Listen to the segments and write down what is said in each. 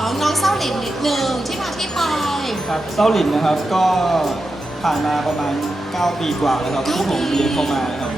ของน้องเศร้าหลินนิดนึงที่มาที่ไปครับเส้าหลินนะครับก็ผ่านมาประมาณ 9 ปีกว่าแล้วครับเก้าที่ผมปีเรียนเข้ามาครับ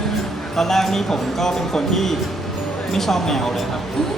ตอนแรกนี่ผมก็เป็นคนที่ไม่ชอบแมวเลยครับอืม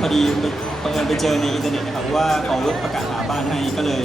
พอดีไปบังเอิญไปเจอในอินเทอร์เน็ตนะครับว่าเขาประกาศหาบ้านให้ก็เลย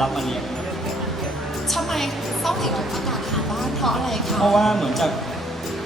รับมาเลี้ยงครับทำไมเศร้าหลินถึงประกาศหาบ้านเพราะอะไรคะเพราะว่าเหมือนจาก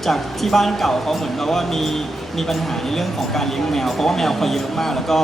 จากที่บ้านเก่าเขาเหมือนกับว่ามีมีปัญหาในเรื่องของการเลี้ยงแมว เพราะว่าแมวเขาเยอะมาก แล้วก็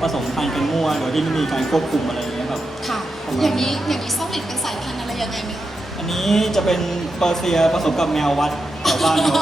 ผสมพันธุ์กันมั่วโดยที่ไม่มีการควบคุมอะไรอย่างเงี้ยครับ ค่ะประมาณอย่างนี้อย่างนี้เศร้าหลินเป็นสายพันธุ์อะไรยังไงไหมคะอันนี้จะเป็นเปอร์เซียผสมกับแมววัดแถวบ้านเขา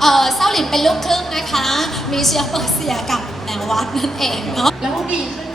เออเศร้าหลินเป็นลูกครึ่งนะคะ มีเชื้อเปอร์เซียกับแมววัดนั่นเองเนาะแล้วดีขึ้น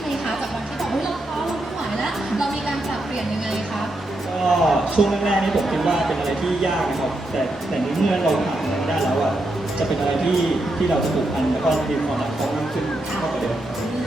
ก็ช่วงแรกๆนี่ผมคิดว่าเป็นอะไรที่ยากนะครับ แต่แต่ในเมื่อเราผ่านมันได้แล้วอะจะเป็นอะไรที่ที่เราจะผูกพันแล้วก็มีความรักเขามากขึ้นมากกว่าเดิม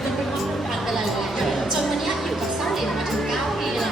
มันเป็นความผูกพันกันหลายๆอย่างจนวันนี้อยู่กับเศร้าหลินมาถึง9ปีแล้ว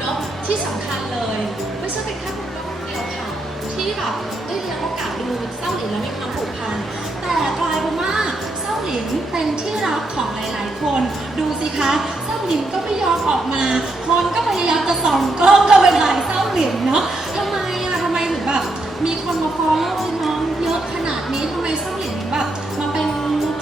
เนาะที่สำคัญเลยไม่ใช่เป็นแค่คุณพ่อคนเดียวค่ะ ที่แบบได้เรียนโอกาสดูเศร้าหลินแล้วมีความผูกพันแต่กลายเป็นว่าเศร้าหลินเป็นที่รักของหลาย คน ดูสิคะเศร้าหลินก็ไม่ยอมออกมาคนก็พยายามจะส่องกล้องก็ไปถ่ายเศร้าหลินเนาะทำไมอะทำไมถึงแบบมีคนมาฟอลโล่น้องเยอะขนาดนี้ทำไมเศร้าหลินถึงแบบมาเป็น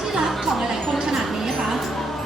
ที่รักของหลายๆคนขนาดนี้คะ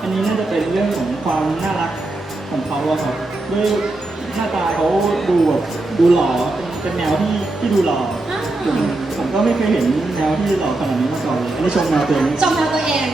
อันนี้น่าจะเป็นเรื่องของความน่ารักของเขาอะครับด้วยหน้าตาเขาดูแบบดูหล่อเป็นเป็นแนวที่ที่ดูหล่ออ่าผมผมก็ไม่เคยเห็นแนวที่หล่อขนาดนี้มาก่อนเลยอันนี้ชมแนวตัวเองจมแมวตัวเอง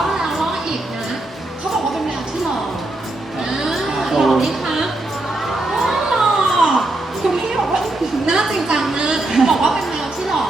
ล่อแล้วล่ออีกนะ เขาบอกว่าเป็นแมวที่หล่ออ่าหล่อนี่คะว้าวหล่อคุณพี่บอกว่าหน้าจริงจังมากบอกว่าเป็นแมวที่หล่อ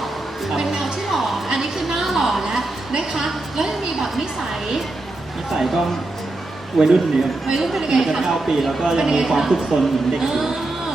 เป็นแมวที่หล่ออันนี้คือหน้าหล่อแล้วนะคะแล้วยังมีแบบนิสัยนิสัยก็วัยรุ่นนี้ครับวัยรุ่นเป็นยังไงจะคะเก้าปีแล้วก็ยังมีความทุกข์ซนเหมือนเด็กอยู่อ่า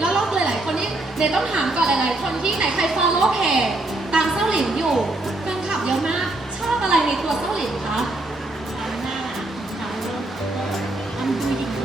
แล้วรอบหลายๆคนนี่เดี๋ยวต้องถามก่อนหลายๆ คนที่ไหนใคร follow เพจตามเส้าหลินอยู่ นตัวเส้าหลินคะน่ารักอันดูหยิงดู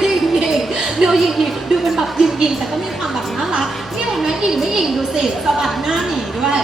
หยิงหยิงดูหยิงหยิงดูเป็นแบบหยิงหยิงแต่ก็มีความแบบน่ารักนี่เห็นไหมหยิงไม่หยิงดูสิสะบัดหน้าหนีด้วย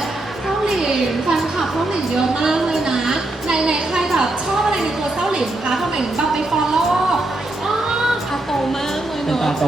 เส้าหลินแฟนคลับเส้าหลินเยอะมากเลยนะในในๆใครแบบชอบอะไรในตัวเส้าหลินคะทำไมถึงแบบไป follow อ๋อตาโตมากเลยเป็นเนาะตาโต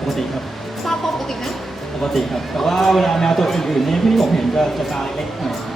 ปกติครับ ตาปกตินะ ปกติครับ แต่ว่าเวลาแมวตัวอื่นๆนี่ที่ผมเห็นจะจะตาเล็กหน่อยค่ะมีตาโต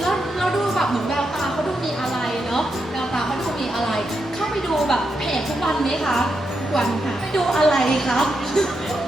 แล้วเราดูแบบเหมือนแววตาเขาดูมีอะไรเนาะแววตาเขาดูมีอะไร เข้าไปดูแบบเพจทุกวันไหมคะทุกวันค่ะ ไปดูอะไรคะ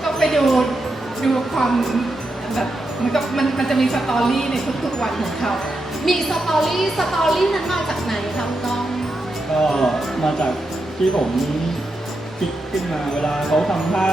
ก็ไปดูดูความแบบมันก็มันมันจะมีสตอรี่ในทุกๆวันของเขา มีสตอรี่สตอรี่นั้นมาจากไหนคะคุณก้องก็มาจากที่ผมคิดขึ้นมาเวลาเขาทำท่า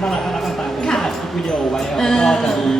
น่ารักน่ารักต่างๆผมก็อัดคลิปวิดีโอไว้ครับอ่าแล้วก็จะมี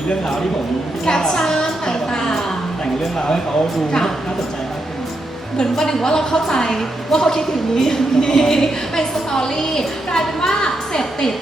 มีเรื่องราวที่ผมคิดแคว่าปชั่นต่างๆ แต่งเรื่องราวให้เขาดูค่ะ น่าสนใจมากขึ้น เหมือนประหนึ่งว่าเราเข้าใจว่าเขาคิดอย่างนี้อย่างนี้ เป็นสตอรี่กลายเป็นว่าเสพติด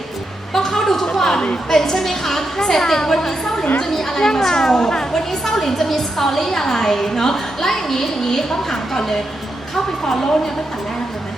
ต้องเข้าดูทุกวันเป็นใช่ไหมคะเสพติดวันนี้เศร้าหลินจะมีอะไรมาโชว์วันนี้เศร้าหลินจะมีสตอรี่อะไรเนาะแล้วอย่างนี้อย่างนี้ต้องถามก่อนเลย เข้าไป follow เนี่ยตั้งแต่แรกเลยไหม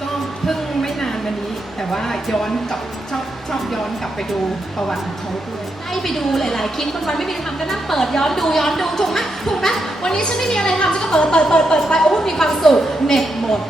ก็เพิ่งไม่นานมานี้ แต่ว่าย้อนกลับชอบ ชอบย้อนกลับไปดูประวัติของเขาด้วยไล่ไปดูหลายๆคลิปบางวันไม่มีอะไรทำก็นั่งเปิดย้อนดูย้อนดูถูกไหมถูกไหมวันนี้ฉันไม่มีอะไรทำฉันก็เปิดเปิดเปิดเปิดไปโอ้มีความสุขเน็ตหมด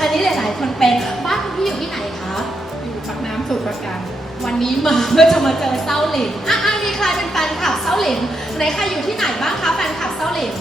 อันนี้หลายๆคนเป็นบ้านคุณพี่อยู่ที่ไหนคะอยู่ปากน้ำสูตรประการวันนี้มาเพื่อจะมาเจอเศร้าหลินอะอะมีใครเป็นแฟนคลับเศร้าหลินไหนใครอยู่ที่ไหนบ้างคะแฟนคลับเศร้าหลิน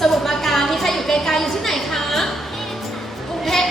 สมุทรปราการมีใครอยู่ไกลๆอยู่ที่ไหนคะกรุงเทพ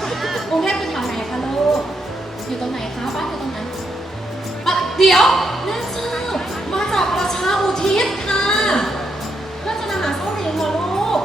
กรุงเทพเป็นแถวไหนคะลูก อยู่ตรงไหนคะบ้านอยู่ตรงไหนปะเดี๋ยวแม่ชื่อมาจากประชาอุทิศค่ะเพื่อจะมาหาเศร้าหลินเหรอลูก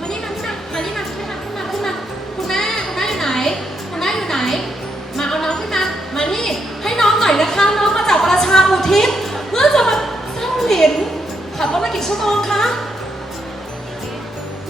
มานี่มานี่มามานี่มาขึ้นมาขึ้นมาขึ้นมาคุณแม่คุณแม่อยู่ไหน คุณแม่อยู่ไหน มาเอาน้องขึ้นมา มานี่ให้น้องหน่อยนะคะน้องมาจากประชาอุทิศเพื่อจะมาเศร้าหลินขับรถมากี่ชั่วโมงคะ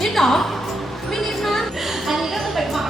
นิดเหรอไม่นิดนะอันนี้ก็คือเป็นความปร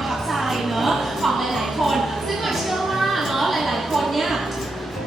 ะทับใจ เนอะของหลายๆคน ซึ่งก็เชื่อว่าเนอะหลาย ๆ คนเนี่ย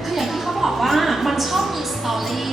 คืออย่างที่เขาบอกว่ามันชอบมีสตอรี่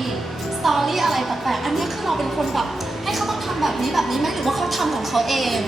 สตอรี่อะไรแปลกๆอันนี้คือเราเป็นคนแบบให้เขาต้องทำแบบนี้แบบนี้ไหมหรือว่าเขาทำของเขาเอง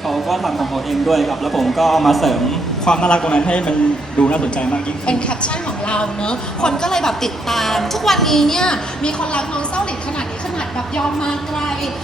เขาก็ทำของเขาเองด้วยครับ แล้วผมก็เอามาเสริมความน่ารักตรงนั้นให้มันดูน่าสนใจมากยิ่งเป็ขึ้นนแคปชั่นของเราเนอะคนก็เลยแบบติดตาม ทุกวันนี้เนี่ยมีคนรักน้องเศร้าหลินขนาดนี้ขนาดแบบยอมมาไกล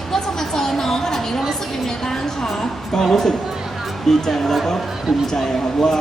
เพื่อจะมาเจอน้องขนาดนี้เรารู้สึกยังไงบ้างคะ ก็รู้สึก ดีใจแล้วก็ภูมิใจครับว่า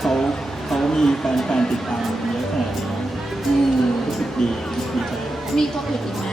เขาเขามีแฟนๆติดตามเยอะขนาดนี้อืมรู้สึกดีดีใจ มีตัวอื่นอีกไหม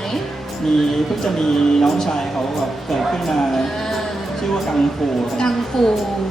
มีเพิ่งจะมีน้องชายเขาแบบเกิดขึ้นมาอ่าชื่อว่ากังฟูครับกังฟู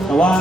แต่ว่า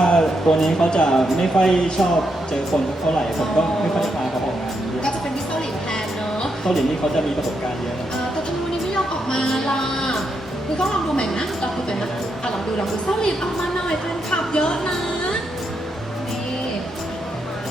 ตัวนี้เขาจะไม่ค่อยชอบเจอคนเท่าไหร่ผมก็ไม่ค่อยได้พาเขาออกงานด้วยก็จะเป็นพี่เศร้าหลินแทนเนอะเกาหลีนี่เขาจะมีประสบการณ์เยอะนะอ่าแต่ทำไมวันนี้ไม่ยอมออกมาล่ะ คือก็ลองดูไหมนะลองดูไหมนะอะลองดูลองดูเศร้าลินออกมาหน่อยแฟนคลับเยอะนะนี่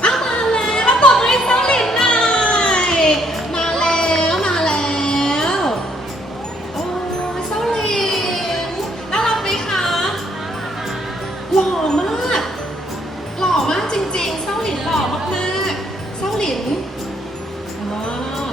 เอามาแล้วมาตบมือให้เศร้าลินหน่อยมาแล้วมาแล้วโอ้ยเศร้าลินน่ารักไหมคะหล่อมากหล่อมากจริงๆเศร้าลินหล่อมากๆเศร้าลินอ่า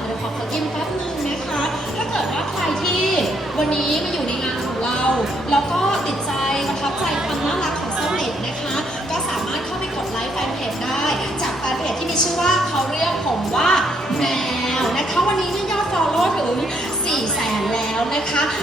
เดี๋ยวขอขอกินแป๊บนึงนะคะ ถ้าเกิดว่าใครที่วันนี้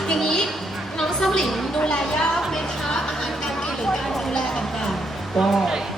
อย่างนี้น้องเซาหลินดูแลยากไหมคะ อาหารการกินหรือการดูแลต่างๆก็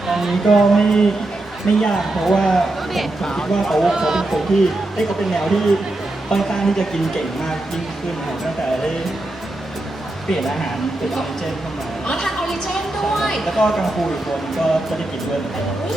ตอนนี้ก็ไม่ไม่ยากเพราะว่าผมคิดว่าเขาเขาเป็นคนที่เอ้ยเขาเป็นแนวที่ค่อนข้างที่จะกินเก่งมากยิ่งขึ้นครับตั้งแต่ได้เปลี่ยนอาหารเป็นออริเจนเข้ามาอ๋อ ทานออริเจนด้วยแล้วก็กังฟูอีกคนก็ก็ได้กินด้วยเหมือนกัน อุ๊ย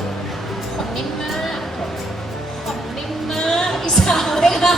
ขนนิ่มมากขนนิ่มมากอีสาวเลยค่ะ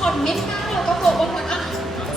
ขนนิ่มมากแล้วก็ตัวอ้วนๆอะ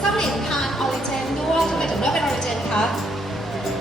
สำหลินทานออริเจนด้วยทำไมถึงเลือกเป็นออริเจนคะ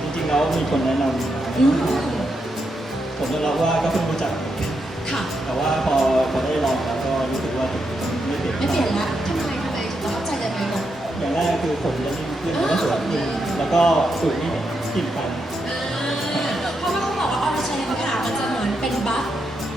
จริงๆแล้วมีคนแนะนอืมำผมยอมรับว่าก็เพิ่งรู้จัก ค่ะ แต่ว่าพอพอได้ลองแล้วก็รู้สึกว่าไม่เปลี่ยนไม่เปลี่ยนละทำไมทำไมถึงประทับใจยังไงคะอย่างแรกคือขนจะนิ่มขึ้นแล้วก็สวยขึ้นแล้วก็สูตรนี่กลิ่นฟันอ่าเพราะว่าเขาบอกว่าออริเจนค่ะมันจะเหมือนเป็นบัฟ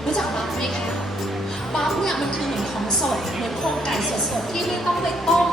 รู้จักบัฟไหมคะบัฟเนี่ยมันคือเหมือนของสดเหมือนโครงไก่สดๆที่ไม่ต้องไปต้ม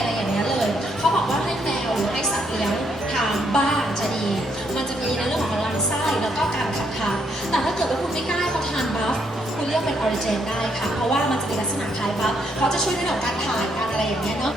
อะไรอย่างเงี้ยเลย เขาบอกว่าให้แมวหรือให้สัตว์เลี้ยงทานบ้างจะดี มันจะมีในเรื่องของลำไส้แล้วก็การขับถ่าย แต่ถ้าเกิดว่าคุณไม่กล้าให้เขาทานบัฟคุณเลือกเป็นออริเจนได้ค่ะ เพราะว่ามันจะมีลักษณะคล้ายบัฟเขาจะช่วยในเรื่องของการถ่ายการอะไรอย่างเงี้ยเนาะ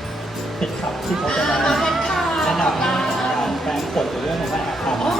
เผ็ดขับที่เขาจะอ่ามามาเป็นค่ะแนะนำเรื่องของการแปรงขนหรือเรื่องของการอาบน้ำอ๋อ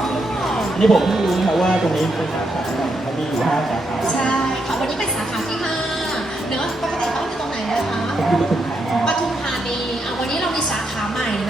อันนี้ผมเพิ่งรู้นะครับว่าตรงนี้เป็นสาขาใหม่เขามีอยู่ห้าสาขา ใช่ค่ะวันนี้เป็นสาขาที่5เนอะปกติต้องอยู่ตรงไหนนะคะ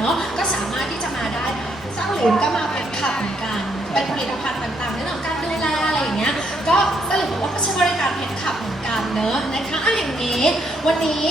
นาะก็สามารถที่จะมาได้เจ้าหลินก็มาเป็นขับเหมือนกันเป็นผลิตภัณฑ์ต่างๆในเรื่องของการดูแลอะไรอย่างเงี้ยก็เจ้าหลินบอกว่าก็ใช้บริการเพชรขับเหมือนกันเนอะนะคะอะอย่างนี้ วันนี้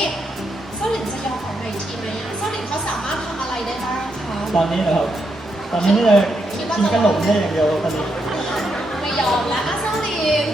เจ้าหลินจะยอมออกเวทีไหมอะเจ้าหลินเขาสามารถทำอะไรได้บ้างคะตอนนี้นะครับตอนนี้นี่เลยกินขนมได้อย่างเดียวตอนนี้ไม่ยอมแล้วอะเจ้าหลิน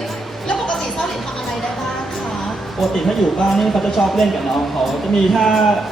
แล้วปกติเจ้าหลินทำอะไรได้บ้างคะป กติถ้าอยู่บ้านนี่เขาจะชอบเล่นกับน้องเขาจะมีท่า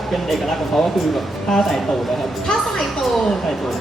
เป็นเอกลักษณ์ของเขาก็คือแบบท่าใส่ตูดนะครับถ้าใส่ตูดใส่ตูด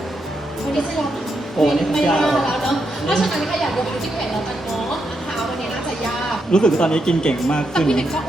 วันนี้จะยอมโอ้นี่ไม่ยากได้แล้วเนาะ เพราะฉะนั้นใครอยากดูไปดูที่เพจแล้วกันเนาะนะคะวันนี้น่าจะยาก รู้สึกว่าตอนนี้กินเก่งมากแต่ขึ้น พี่หลินก็อ้ว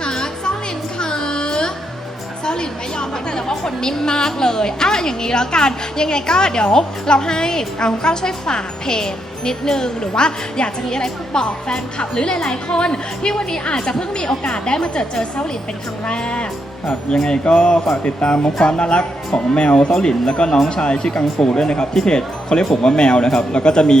หลินไม่ยอมแต่แต่ว่าคนนิ่มมากเลยอะอย่างนี้แล้วกันยังไงก็เดี๋ยวเราให้เอาก็ช่วยฝากเพจนิดนึงหรือว่าอยากจะมีอะไรบอกแฟนคลับหรือหลาย ๆ คน ที่วันนี้อาจจะเพิ่งมีโอกาสได้มาเจอเจอเจ้าหลินเป็นครั้งแรก ครับยังไงก็ฝากติดตามความน่ารักของแมวเต้าหลิน แล้วก็น้องชายชื่อกังฟูด้วยนะครับ ที่เพจเขาเรียกผมว่าแมวนะครับ แล้วก็จะมี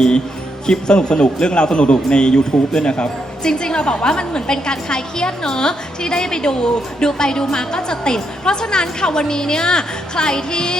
คลิปสนุกสนุกเรื่องราวสนุกๆใน YouTube ด้วยนะครับ จริงๆ เราบอกว่ามันเหมือนเป็นการคลายเครียดเนอะที่ได้ไปดูดูไปดูมาก็จะติด เพราะฉะนั้นค่ะวันนี้เนี่ยใครที่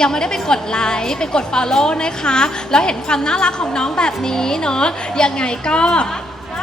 ยังไม่ได้ไปกดไลค์ไปกด Follow นะคะ แล้วเห็นความน่ารักของน้องแบบนี้เนาะยังไงก็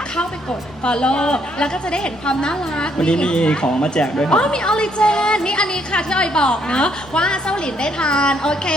เข้าไปกด Follow แล้วก็จะได้เห็นความน่ารักวันนี้มีของมาแจกด้วยคอ๋รัอบมีออริเจนนี่อันนี้ค่ะที่ออยบอกเนาะว่าเซาหลินได้ทาน โอเค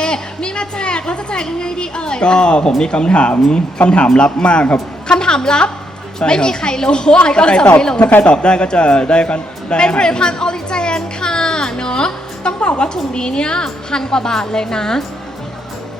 มีมาแจกเราจะแจกยังไงดีเอ่ยก็ผมมีคำถามคำถามลับมากครับ คำถามลับ ใช่ครับ ไม่มีใครรู้ออยก็ถ้าใครจะตอบไม่รู้ ถ้าใครตอบได้ก็จะได้กันได้เป็นอาผหารลิตภัณฑ์ออริเจนค่ะเนาะต้องบอกว่าถุงนี้เนี่ยพันกว่าบาทเลยนะ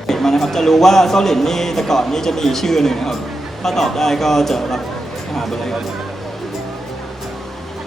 เห็นมานะครับจะรู้ว่าเส้าหลินนี่แต่ก่อนนี่จะมีชื่อหนึ่งนะครับ ถ้าตอบได้ก็จะรับอา หารไปเลยครับ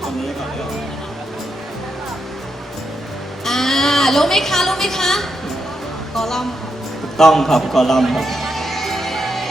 คำนี้ก่อนเลยครับอ่ารู้ไหมคะรู้ไหมคะกอลัมน์ค่ะถูกต้องครับกอลัมน์ครับ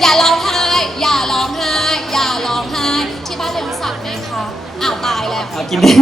อย่าร้องไห้อย่าร้องไห้อย่าร้องไห้ที่บ้านเลี้ยงสัตว์ไหมคะอ้าวตายแล้วเอากินเอง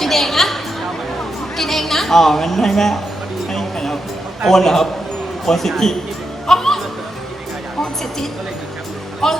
กินเองนะกินเองนะอ๋องั้นให้แม่ให้ใครครับโอนเหรอครับโอนสิทธิอ๋อโอนสิทธิโอน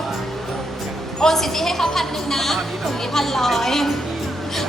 โอนสิทธิให้เขาพันหนึ่งนะถุงนี้พันร้อย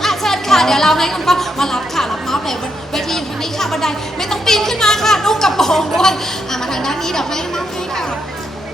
อะเชิญค่ะ เดี๋ยวเราให้คุณป้ามารับค่ะ รับมอบเลยบนเวทีอยู่ทางนี้ค่ะบันไดไม่ต้องปีนขึ้นมาค่ะนุ่งกระโปรงด้วยอะมาทางด้านนี้เดี๋ยวให้มอบให้ค่ะ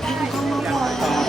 ให้คุณป้ามอบเลย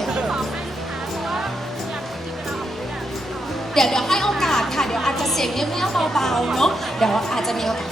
เดี๋ยวเดี๋ยวให้โอกาสค่ะ เดี๋ยวอาจจะเสียงเงียบๆเบาๆเนาะเดี๋ยวอาจจะมีโอกาส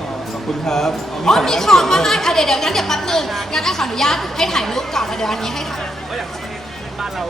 อ๋อขอบคุณครับอ๋อมีของมาให้อะเดี๋ยวเดี๋ยวงั้นเดี๋ยวแป๊บหนึงงั้นไอ้ขออนุญาตให้ถ่ายรูปก่อนแล้วเดี๋ยวอันนี้ให้ถ่ายอ่า บ้านเรา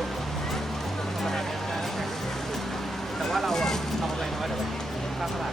แต่ว่าเราทำอะไรน้อยแต่ว่าข้าวสลัด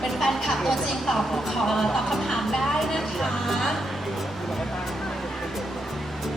เป็นแฟนคลับตัวจริงตอบขอตอบคำถามได้นะคะ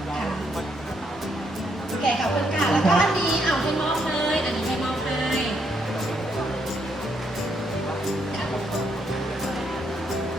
ค่ะโอเคขอบคุณค่ะแล้วก็อันนี้เอาให้มอบให้อันนี้ให้มอบให้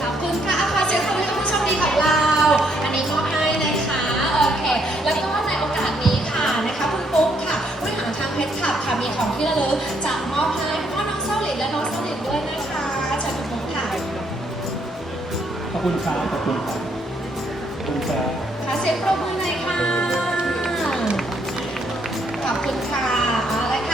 ขอบคุณค่ะอาขอเสียงปรบมือให้ผู้โชคดีของเรา ค่ะมีของที่ระลึกจะมอบให้คุณพ่อน้องเศร้าหลินและน้องเศร้าหลินด้วยนะคะเชิญคุณปุ๊กค่ะขอบคุณครับขอบคุณครับขอบคุณครับ ขอเสียงปรบมือ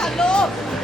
วันนี้ถ่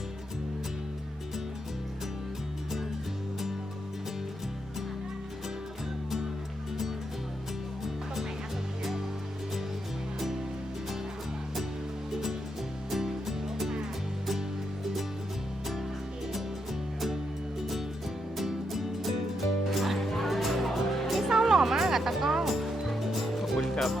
ายรู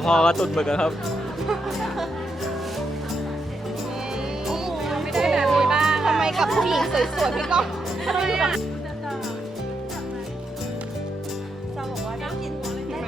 ปพอๆกับตุ่นหมึกอะครับ ไม่ได้แบบนี้บ้างทำไมกับผู้หญิงสวยๆพี่ก้องทำไมอะเราบอกว่าได้กินหัวเลยไหม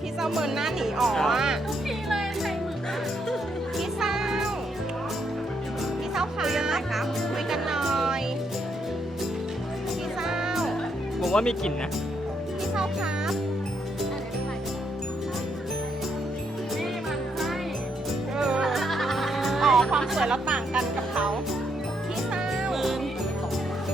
พี่เจ้าเมินหน้าหนีอ๋ออะพี่เลยใส่หมึกพี่เศร้าพี่เศร้าค่ะคุยกันหน่อยครับคุยกันหน่อยพี่เศร้าผมว่ามีกลิ่นนะ กับเขา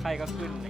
ไหมครับแล้วไข้ก็ขึ้นอย่างเงี้ยผมก็รู้